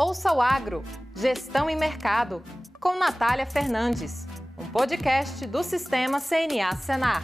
Ouça o Agro, Gestão e Mercado, com Natália Fernandes, um podcast do Sistema CNA Senar.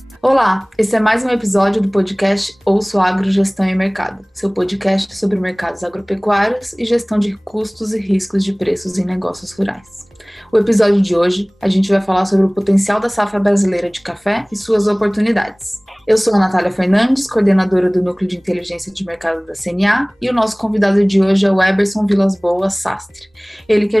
Olá, esse é mais um episódio do podcast Ouço Agro, Gestão e Mercado, seu podcast sobre mercados agropecuários e gestão de custos e riscos de preços em negócios rurais. O episódio de hoje, a gente vai falar sobre o potencial da safra brasileira de café e suas oportunidades. Eu sou a Natália Fernandes, coordenadora do Núcleo de Inteligência de Mercado da CNA, e o nosso convidado de hoje é o Eberson Vilas Boas Sastre. Ele que é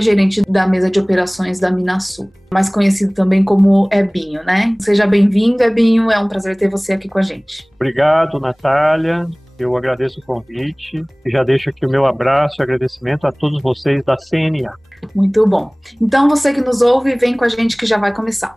gerente da mesa de operações da Minasul, mais conhecido também como Ebinho, né? Seja bem-vindo, Ebinho, é um prazer ter você aqui com a gente. Obrigado, Natália. Eu agradeço o convite e já deixo aqui o meu abraço e agradecimento a todos vocês da CNA. Muito bom. Então, você que nos ouve, vem com a gente que já vai começar.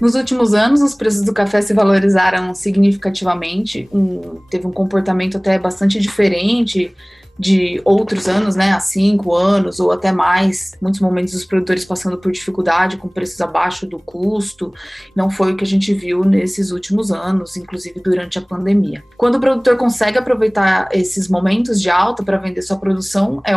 Nos últimos anos, os preços do café se valorizaram significativamente, um, teve um comportamento até bastante diferente de outros anos, né, há cinco anos ou até mais, muitos momentos os produtores passando por dificuldade com preços abaixo do custo, não foi o que a gente viu nesses últimos anos, inclusive durante a pandemia. Quando o produtor consegue aproveitar esses momentos de alta para vender sua produção, é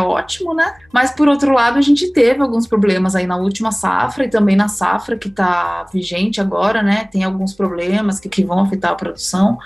ótimo, né? Mas por outro lado, a gente teve alguns problemas aí na última safra e também na safra que está vigente agora, né? Tem alguns problemas que, que vão afetar a produção.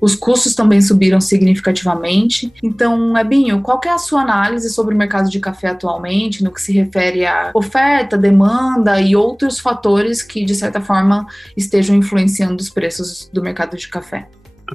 Os custos também subiram significativamente. Então, é bem qual é a sua análise sobre o mercado de café atualmente, no que se refere à oferta, demanda e outros fatores que, de certa forma, estejam influenciando os preços do mercado de café?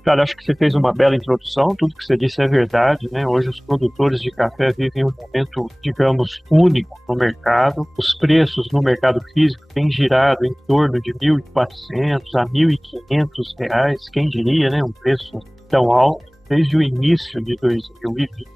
Cara, acho que você fez uma bela introdução, tudo que você disse é verdade, né? Hoje os produtores de café vivem um momento, digamos, único no mercado. Os preços no mercado físico têm girado em torno de 1.400 a 1.500 reais, quem diria, né? Um preço tão alto desde o início de 2020,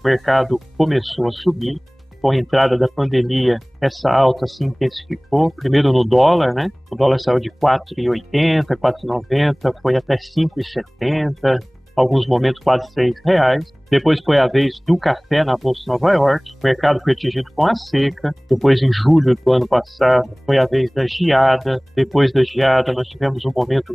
o mercado começou a subir. Com a entrada da pandemia, essa alta se intensificou, primeiro no dólar, né? O dólar saiu de 4,80, 4,90, foi até 5,70, alguns momentos quase seis reais. Depois foi a vez do café na Bolsa de Nova York. O mercado foi atingido com a seca. Depois, em julho do ano passado, foi a vez da geada. Depois da geada, nós tivemos um momento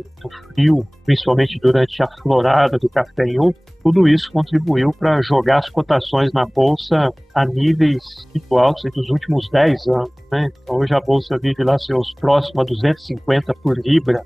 muito frio, principalmente durante a florada do café em outubro. Tudo isso contribuiu para jogar as cotações na Bolsa a níveis muito altos dos últimos 10 anos. Né? Então, hoje a Bolsa vive lá seus próximos a 250 por libra,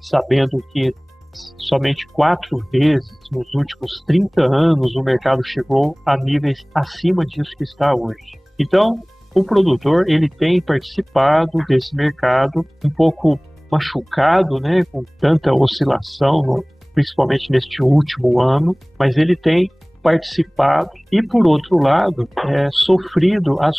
sabendo que somente quatro vezes nos últimos 30 anos o mercado chegou a níveis acima disso que está hoje. Então, o produtor ele tem participado desse mercado um pouco machucado, né, com tanta oscilação, principalmente neste último ano, mas ele tem participado e, por outro lado, é, sofrido as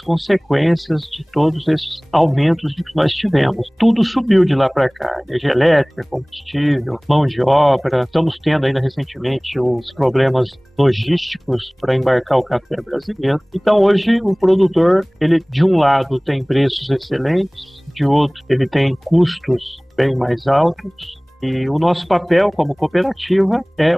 consequências de todos esses aumentos que nós tivemos. Tudo subiu de lá para cá: energia elétrica, combustível, mão de obra. Estamos tendo ainda recentemente os problemas logísticos para embarcar o café brasileiro. Então, hoje, o produtor, ele de um lado tem preços excelentes, de outro, ele tem custos bem mais altos e o nosso papel como cooperativa é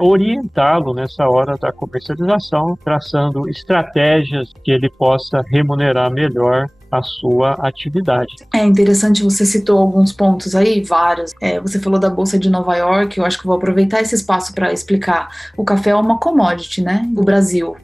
orientá-lo nessa hora da comercialização, traçando estratégias que ele possa remunerar melhor a sua atividade. É interessante, você citou alguns pontos aí, vários. É, você falou da Bolsa de Nova York, eu acho que vou aproveitar esse espaço para explicar. O café é uma commodity, né? O Brasil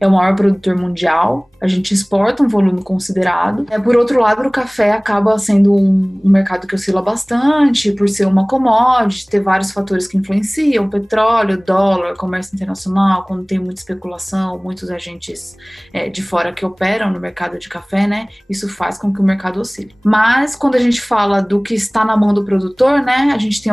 é o maior produtor mundial, a gente exporta um volume considerado. É, por outro lado, o café acaba sendo um, um, mercado que oscila bastante, por ser uma commodity, ter vários fatores que influenciam, petróleo, dólar, comércio internacional, quando tem muita especulação, muitos agentes é, de fora que operam no mercado de café, né? Isso faz com que o mercado oscile. Mas quando a gente fala do que está na mão do produtor, né? A gente tem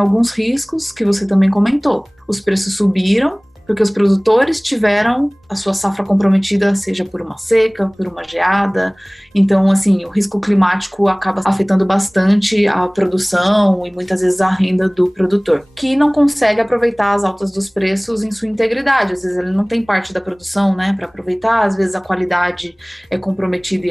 alguns riscos que você também comentou. Os preços subiram, porque os produtores tiveram a sua safra comprometida, seja por uma seca, por uma geada. Então, assim, o risco climático acaba afetando bastante a produção e muitas vezes a renda do produtor, que não consegue aproveitar as altas dos preços em sua integridade. Às vezes ele não tem parte da produção, né, para aproveitar, às vezes a qualidade é comprometida e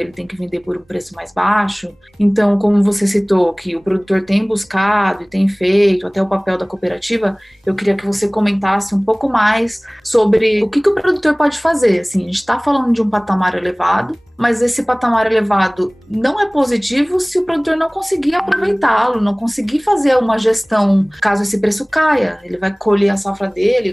ele tem que vender por um preço mais baixo. Então, como você citou que o produtor tem buscado e tem feito até o papel da cooperativa, eu queria que você comentasse um pouco mais mais sobre o que, que o produtor pode fazer. Assim, a gente está falando de um patamar elevado, mas esse patamar elevado não é positivo se o produtor não conseguir aproveitá-lo, não conseguir fazer uma gestão, caso esse preço caia. Ele vai colher a safra dele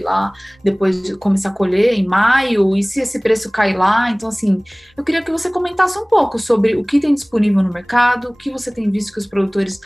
lá, depois de começar a colher em maio, e se esse preço cai lá. Então, assim, eu queria que você comentasse um pouco sobre o que tem disponível no mercado, o que você tem visto que os produtores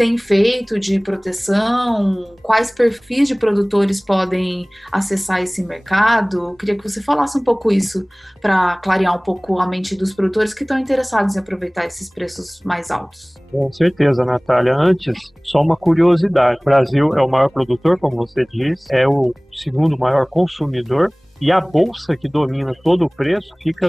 têm feito de proteção, quais perfis de produtores podem acessar esse mercado. Eu queria que você falasse um pouco isso para clarear um pouco a mente dos produtores que estão interessados em aproveitar esses preços mais altos. Com certeza, Natália. Antes, só uma curiosidade: o Brasil é o maior produtor, como você disse, é o segundo maior consumidor. E a bolsa que domina todo o preço fica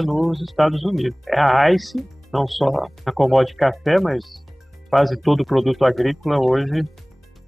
nos Estados Unidos. É a ICE, não só na commodity café, mas quase todo produto agrícola hoje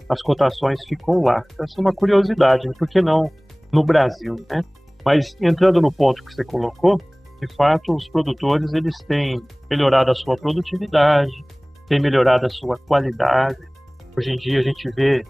as cotações ficam lá. Essa é uma curiosidade, por que não no Brasil, né? Mas entrando no ponto que você colocou, de fato os produtores eles têm melhorado a sua produtividade, têm melhorado a sua qualidade. Hoje em dia a gente vê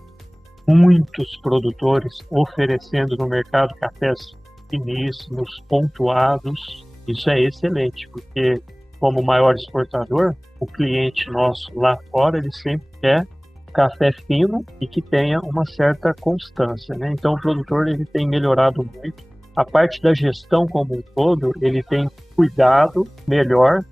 muitos produtores oferecendo no mercado cafés finíssimos, pontuados. Isso é excelente, porque como maior exportador, o cliente nosso lá fora, ele sempre quer café fino e que tenha uma certa constância, né? Então o produtor ele tem melhorado muito. A parte da gestão como um todo, ele tem cuidado melhor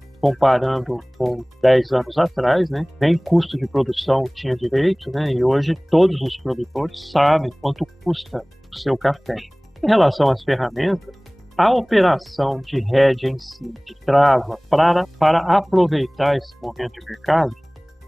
comparando com 10 anos atrás, né? Nem custo de produção tinha direito, né? E hoje todos os produtores sabem quanto custa o seu café. Em relação às ferramentas, a operação de rede em si, de trava, para, para aproveitar esse momento de mercado,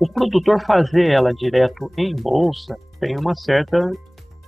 o produtor fazer ela direto em bolsa tem uma certa,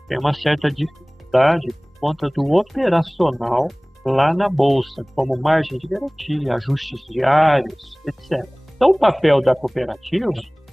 tem uma certa dificuldade conta do operacional lá na bolsa, como margem de garantia, ajustes diários, etc. Então, o papel da cooperativa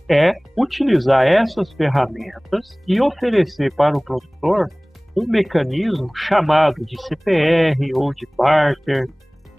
é utilizar essas ferramentas e oferecer para o produtor um mecanismo chamado de CPR ou de barter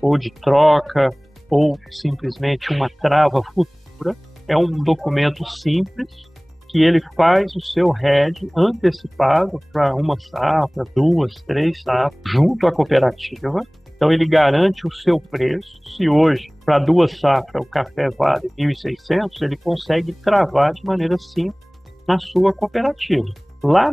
ou de troca ou simplesmente uma trava futura. É um documento simples que ele faz o seu RED antecipado para uma safra, duas, três safras, junto à cooperativa. Então ele garante o seu preço. Se hoje, para duas safras, o café vale 1.600, ele consegue travar de maneira simples na sua cooperativa. Lá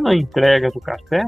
na entrega do café,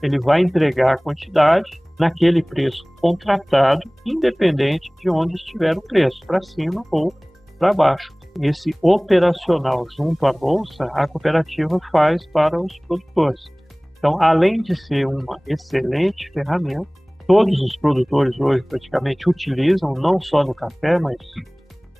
ele vai entregar a quantidade naquele preço contratado, independente de onde estiver o preço, para cima ou para baixo. Esse operacional junto à bolsa, a cooperativa faz para os produtores. Então, além de ser uma excelente ferramenta, todos os produtores hoje praticamente utilizam, não só no café, mas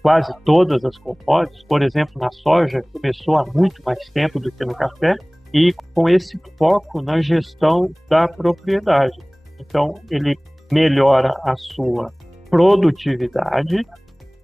quase todas as commodities. Por exemplo, na soja, começou há muito mais tempo do que no café, e com esse foco na gestão da propriedade. Então, ele melhora a sua produtividade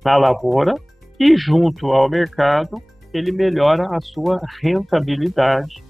na lavoura e, junto ao mercado, ele melhora a sua rentabilidade,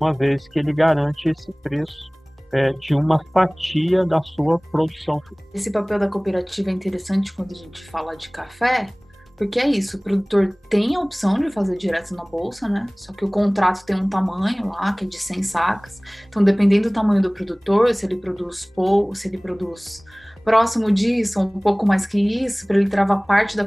uma vez que ele garante esse preço é, de uma fatia da sua produção. Esse papel da cooperativa é interessante quando a gente fala de café, porque é isso, o produtor tem a opção de fazer direto na bolsa, né? Só que o contrato tem um tamanho lá, que é de 100 sacas. Então, dependendo do tamanho do produtor, se ele produz pouco, se ele produz próximo disso, um pouco mais que isso, para ele travar parte da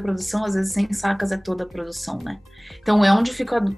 produção, às vezes 100 sacas é toda a produção, né? Então, é um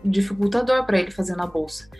dificultador para ele fazer na bolsa.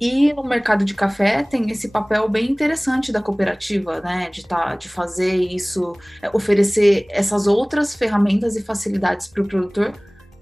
E no mercado de café tem esse papel bem interessante da cooperativa, né? De, tá, de fazer isso, é, oferecer essas outras ferramentas e facilidades para o produtor.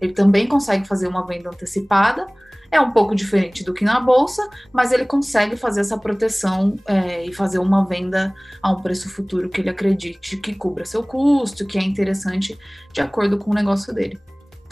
Ele também consegue fazer uma venda antecipada. É um pouco diferente do que na bolsa, mas ele consegue fazer essa proteção é, e fazer uma venda a um preço futuro que ele acredite que cubra seu custo, que é interessante de acordo com o negócio dele.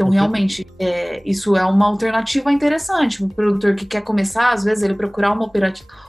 Então, realmente, é, isso é uma alternativa interessante. Um produtor que quer começar, às vezes, ele procurar uma,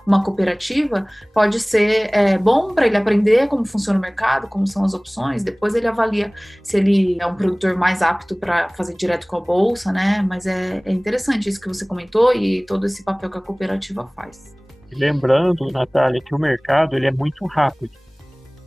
uma cooperativa pode ser é, bom para ele aprender como funciona o mercado, como são as opções. Depois ele avalia se ele é um produtor mais apto para fazer direto com a bolsa, né? Mas é, é interessante isso que você comentou e todo esse papel que a cooperativa faz. Lembrando, Natália, que o mercado ele é muito rápido,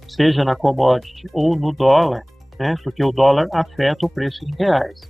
seja na commodity ou no dólar né? Porque o dólar afeta o preço em reais.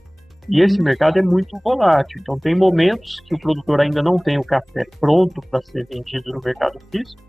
E esse mercado é muito volátil. Então, tem momentos que o produtor ainda não tem o café pronto para ser vendido no mercado físico,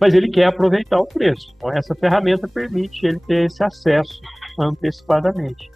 mas ele quer aproveitar o preço. Então, essa ferramenta permite ele ter esse acesso antecipadamente.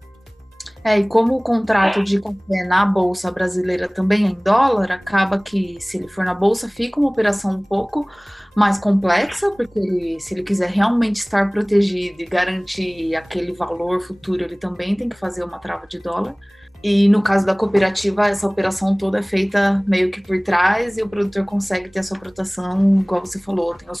É, e como o contrato de café na Bolsa Brasileira também é em dólar, acaba que, se ele for na Bolsa, fica uma operação um pouco mais complexa, porque ele, se ele quiser realmente estar protegido e garantir aquele valor futuro, ele também tem que fazer uma trava de dólar. E no caso da cooperativa, essa operação toda é feita meio que por trás e o produtor consegue ter a sua proteção, igual você falou, tem os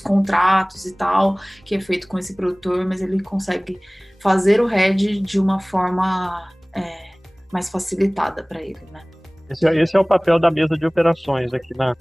contratos e tal, que é feito com esse produtor, mas ele consegue fazer o hedge de uma forma é, mais facilitada para ele, né? Esse, é, esse, é o papel da mesa de operações aqui na,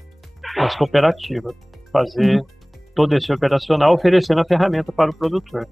nas cooperativas, fazer uhum. todo esse operacional oferecendo a ferramenta para o produtor.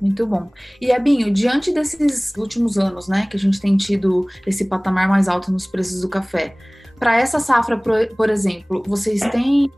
Muito bom. E Ebinho, diante desses últimos anos, né, que a gente tem tido esse patamar mais alto nos preços do café, para essa safra, por exemplo, vocês têm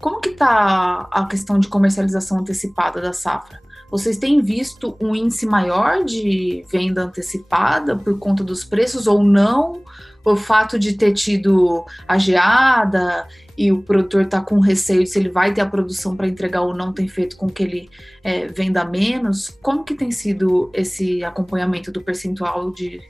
como que está a questão de comercialização antecipada da safra? Vocês têm visto um índice maior de venda antecipada por conta dos preços ou não? O fato de ter tido a geada e o produtor está com receio de se ele vai ter a produção para entregar ou não tem feito com que ele é, venda menos. Como que tem sido esse acompanhamento do percentual de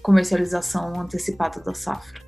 comercialização antecipada da safra?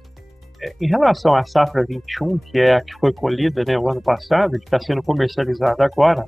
É, em relação à safra 21, que é a que foi colhida né, o ano passado, que está sendo comercializada agora,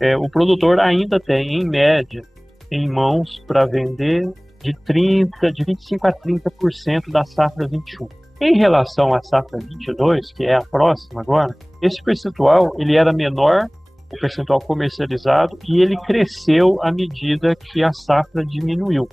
é, o produtor ainda tem, em média, em mãos para vender de 30, de 25 a 30% da safra 21. Em relação à safra 22, que é a próxima agora, esse percentual ele era menor, o percentual comercializado, e ele cresceu à medida que a safra diminuiu,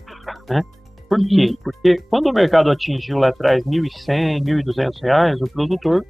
né? Por quê? Uhum. Porque quando o mercado atingiu lá atrás R$ 1.100, R$ 1.200, o produtor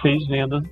fez vendas,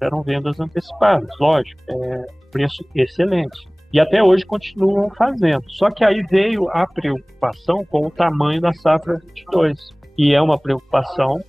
eram vendas antecipadas, lógico. É, preço excelente. E até hoje continuam fazendo. Só que aí veio a preocupação com o tamanho da safra 22. E é uma preocupação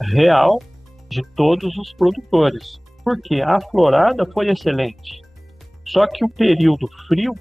real de todos os produtores. Porque a florada foi excelente. Só que o período frio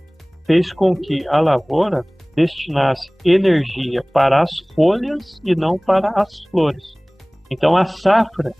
fez com que a lavoura destinasse energia para as folhas e não para as flores. Então a safra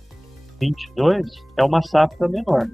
22 é uma safra menor.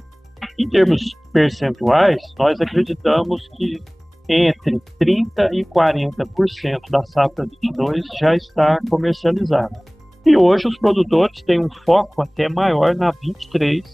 Em termos percentuais, nós acreditamos que entre 30% e 40% da safra 22 já está comercializada. E hoje os produtores têm um foco até maior na 23,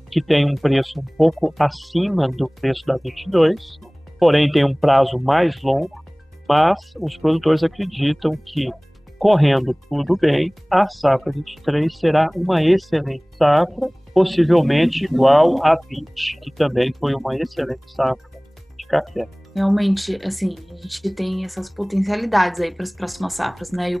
que tem um preço um pouco acima do preço da 22, porém tem um prazo mais longo, mas os produtores acreditam que correndo tudo bem, a safra 23 será uma excelente safra possivelmente igual a 20, que também foi uma excelente safra de café. Realmente, assim, a gente tem essas potencialidades aí para as próximas safras, né? E o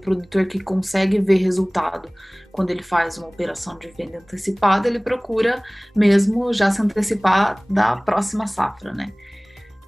produtor que consegue ver resultado quando ele faz uma operação de venda antecipada, ele procura mesmo já se antecipar da próxima safra, né?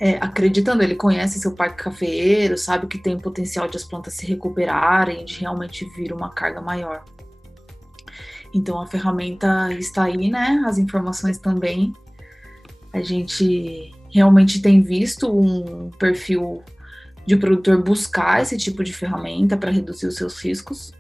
É, acreditando, ele conhece seu parque cafeeiro, sabe que tem potencial de as plantas se recuperarem, de realmente vir uma carga maior. Então a ferramenta está aí, né? As informações também. A gente realmente tem visto um perfil de produtor buscar esse tipo de ferramenta para reduzir os seus riscos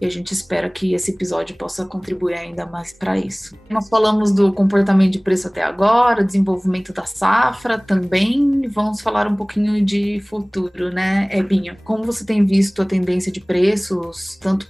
e a gente espera que esse episódio possa contribuir ainda mais para isso. Nós falamos do comportamento de preço até agora, desenvolvimento da safra também, vamos falar um pouquinho de futuro, né, Ebinho? Como você tem visto a tendência de preços, tanto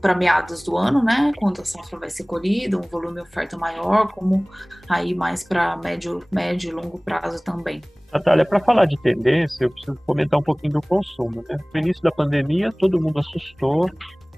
para meados do ano, né, quando a safra vai ser colhida, um volume oferta maior, como aí mais para médio, médio e longo prazo também? Natália, para falar de tendência, eu preciso comentar um pouquinho do consumo. Né? No início da pandemia, todo mundo assustou,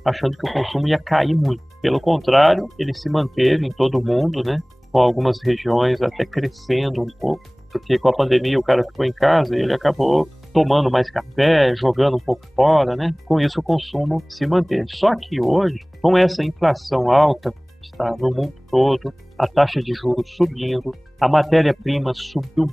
achando que o consumo ia cair muito. Pelo contrário, ele se manteve em todo o mundo, né? Com algumas regiões até crescendo um pouco, porque com a pandemia o cara ficou em casa e ele acabou tomando mais café, jogando um pouco fora, né? Com isso o consumo se manteve. Só que hoje, com essa inflação alta que está no mundo todo, a taxa de juros subindo, a matéria-prima subiu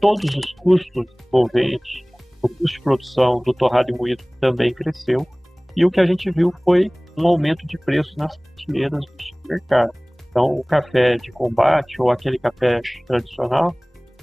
todos os custos envolventes, o custo de produção do torrado e moído também cresceu, e o que a gente viu foi um aumento de preço nas prateleiras do supermercado. Então, o café de combate ou aquele café tradicional,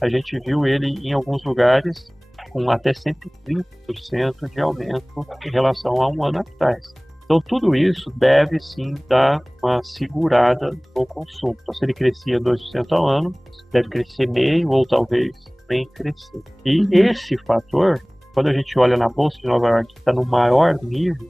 a gente viu ele em alguns lugares com até 130% de aumento em relação a um ano atrás. Então, tudo isso deve sim dar uma segurada no consumo. Então, se ele crescia 2% ao ano, deve crescer meio ou talvez nem crescer. E uhum. esse fator quando a gente olha na Bolsa de Nova York, está no maior nível,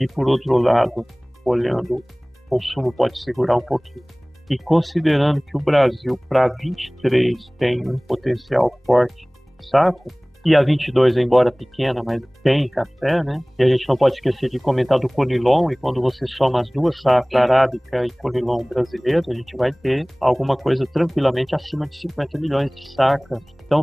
e por outro lado, olhando o consumo pode segurar um pouquinho. E considerando que o Brasil, para 23, tem um potencial forte safra, e a 22, embora pequena, mas tem café, né? E a gente não pode esquecer de comentar do Conilon, e quando você soma as duas safras, arábica e Conilon brasileiro, a gente vai ter alguma coisa tranquilamente acima de 50 milhões de sacas. Então,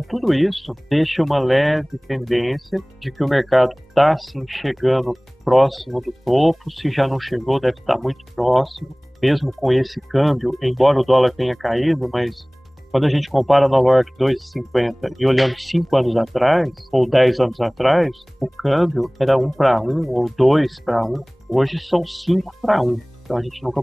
tudo isso deixa uma leve tendência de que o mercado está, sim, chegando próximo do topo. Se já não chegou, deve estar muito próximo. Mesmo com esse câmbio, embora o dólar tenha caído, mas quando a gente compara Nova York 2,50 e olhando 5 anos atrás, ou 10 anos atrás, o câmbio era 1 para 1 ou 2 para 1. Hoje são 5 para 1. Então a gente nunca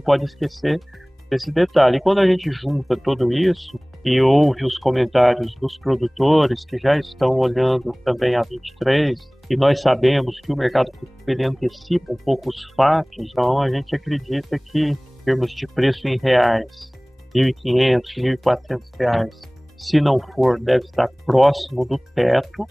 pode esquecer desse detalhe. E quando a gente junta tudo isso e ouve os comentários dos produtores que já estão olhando também a 23, e nós sabemos que o mercado ele antecipa um pouco os fatos, então a gente acredita que em termos de preço em reais, 1.500, 1.400 reais. Se não for, deve estar próximo do teto.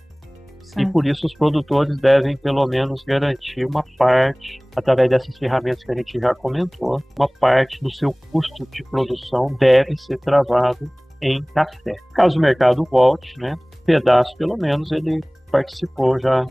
E por isso os produtores devem pelo menos garantir uma parte, através dessas ferramentas que a gente já comentou, uma parte do seu custo de produção deve ser travado em café. Caso o mercado volte, né, pedaço pelo menos ele participou já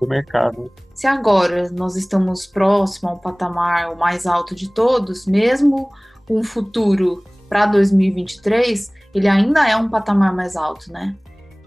do mercado. Se agora nós estamos próximo ao patamar o mais alto de todos, mesmo um futuro para 2023, ele ainda é um patamar mais alto, né?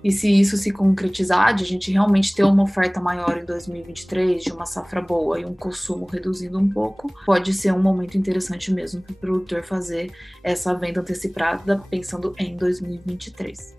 E se isso se concretizar, de a gente realmente ter uma oferta maior em 2023, de uma safra boa e um consumo reduzindo um pouco, pode ser um momento interessante mesmo para o produtor fazer essa venda antecipada pensando em 2023.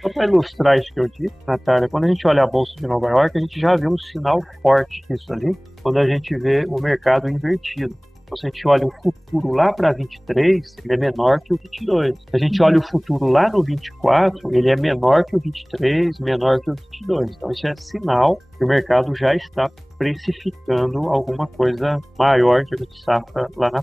Só para ilustrar isso que eu disse, Natália, quando a gente olha a Bolsa de Nova York, a gente já vê um sinal forte disso ali, quando a gente vê o mercado invertido. Se a gente olha o futuro lá para 23, ele é menor que o 22. Se a gente olha o futuro lá no 24, ele é menor que o 23, menor que o 22. Então, isso é sinal que o mercado já está precificando alguma coisa maior de safra lá na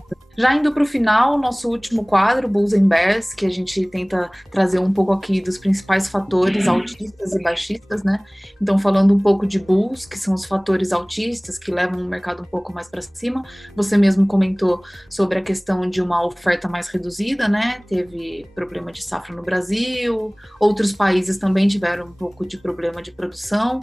frente. Já indo para o final, nosso último quadro, Bulls and Bears, que a gente tenta trazer um pouco aqui dos principais fatores altistas e baixistas, né? Então, falando um pouco de Bulls, que são os fatores altistas que levam o mercado um pouco mais para cima. Você mesmo comentou sobre a questão de uma oferta mais reduzida, né? Teve problema de safra no Brasil, outros países também tiveram um pouco de problema de produção,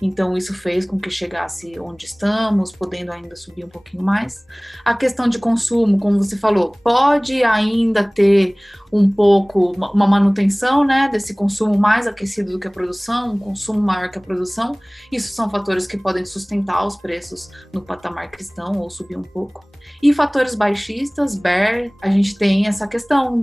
então isso fez com que chegasse onde estamos, podendo ainda subir um pouquinho mais. A questão de consumo, como você falou, pode ainda ter um pouco uma manutenção, né, desse consumo mais aquecido do que a produção, um consumo maior que a produção. Isso são fatores que podem sustentar os preços no patamar cristão ou subir um pouco. E fatores baixistas, bear, a gente tem essa questão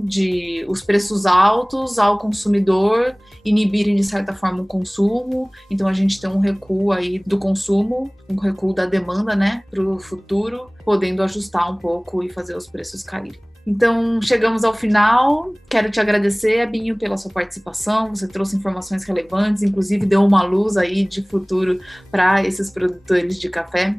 de os preços altos ao consumidor inibirem de certa forma o consumo. Então a gente tem um recuo aí do consumo, um recuo da demanda, né, para o futuro, podendo ajustar um pouco e fazer os preços caírem. Então, chegamos ao final. Quero te agradecer, Abinho, pela sua participação. Você trouxe informações relevantes, inclusive deu uma luz aí de futuro para esses produtores de café.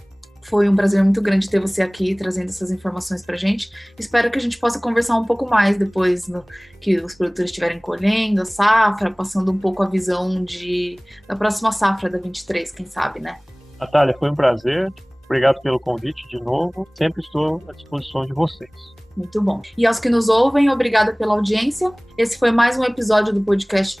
Foi um prazer muito grande ter você aqui trazendo essas informações para gente. Espero que a gente possa conversar um pouco mais depois no, que os produtores estiverem colhendo a safra, passando um pouco a visão de, da próxima safra da 23, quem sabe, né? Natália, foi um prazer. Obrigado pelo convite de novo. Sempre estou à disposição de vocês. Muito bom. E aos que nos ouvem, obrigada pela audiência. Esse foi mais um episódio do podcast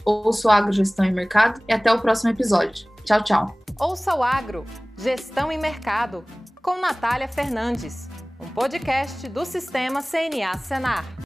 Ouço Agro, Gestão e Mercado. E até o próximo episódio. Tchau, tchau. Ouça o Agro, Gestão e Mercado, com Natália Fernandes, um podcast do Sistema CNA Senar.